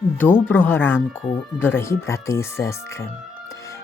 Доброго ранку, дорогі брати і сестри.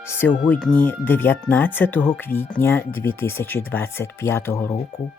Сьогодні, 19 квітня 2025 року,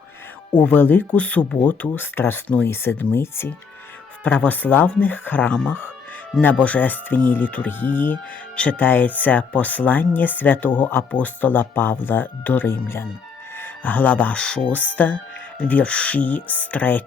у Велику суботу Страсної Седмиці в православних храмах на Божественній літургії читається послання святого апостола Павла до Римлян, глава 6, вірші з 3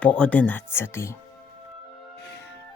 по 11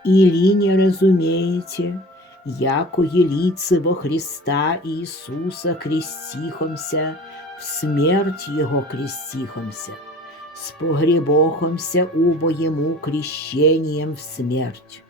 Или не разумеете, яко елицы во Христа Иисуса крестихомся, в смерть Его крестихомся, с погребохомся убо Ему крещением в смерть.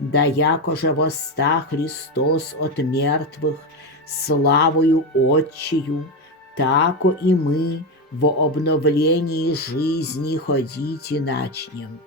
Да яко же воста Христос от мертвых славою Отчею, тако и мы во обновлении жизни ходите начнем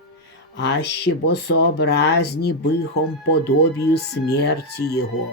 Аще бо сообразні бихом подобію смерти Его,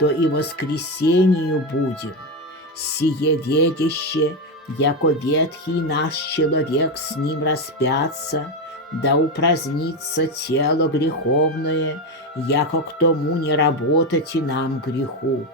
то и воскресению будем. Сие ведяще, яко ветхий наш человек с ним распятся, да упразднится тело греховное, яко к тому не работать и нам греху.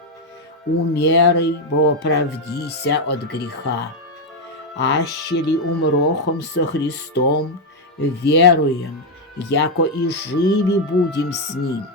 Умерой, бо оправдися от греха. Аще ли умрохом со Христом, веруем, яко и живи будем с Ним,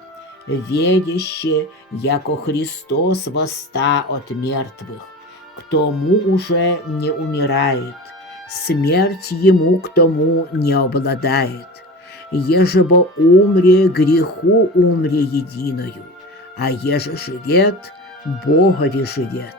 ведяще, яко Христос воста от мертвых, к тому уже не умирает, смерть Ему к тому не обладает. Еже бо умре, греху умре единою, а еже живет, Богови живет.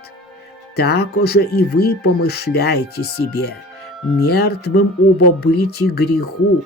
Такоже и вы помышляйте себе – мертвым убо быти греху,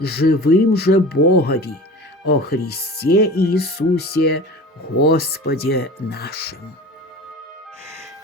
живым же Богові, о Христе Ісусе, Господі нашим.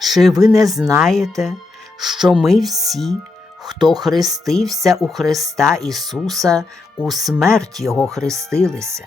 Чи ви не знаєте, що ми всі, хто хрестився у Христа Ісуса, у смерть Його хрестилися?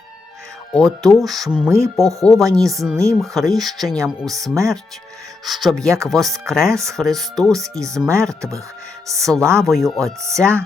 Отож ми поховані з Ним хрещенням у смерть, щоб як воскрес Христос із мертвих славою Отця,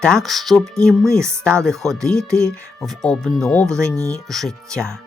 так щоб і ми стали ходити в обновленні життя.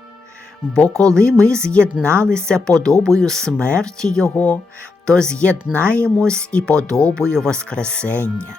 Бо коли ми з'єдналися подобою смерті Його, то з'єднаємось і подобою Воскресення,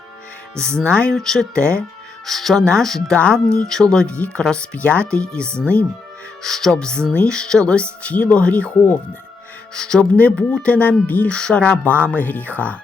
знаючи те, що наш давній чоловік розп'ятий із ним, щоб знищилось тіло гріховне, щоб не бути нам більше рабами гріха.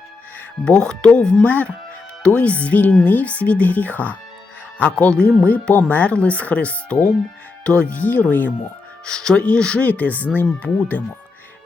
Бо хто вмер, той звільнився від гріха. А коли ми померли з Христом, то віруємо, що і жити з ним будемо,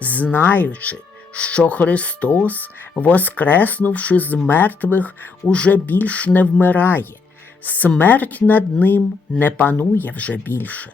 знаючи, що Христос, воскреснувши з мертвих, уже більш не вмирає, смерть над ним не панує вже більше.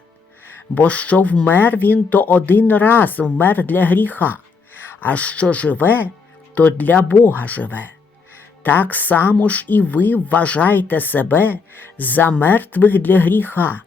Бо що вмер він, то один раз вмер для гріха, а що живе, то для Бога живе. Так само ж і ви вважайте себе за мертвих для гріха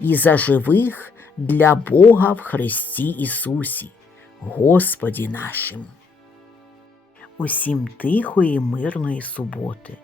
і за живих для Бога в Христі Ісусі, Господі нашим. Усім тихої, мирної суботи,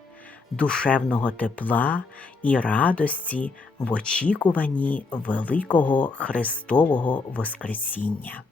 душевного тепла і радості в очікуванні Великого Христового Воскресіння.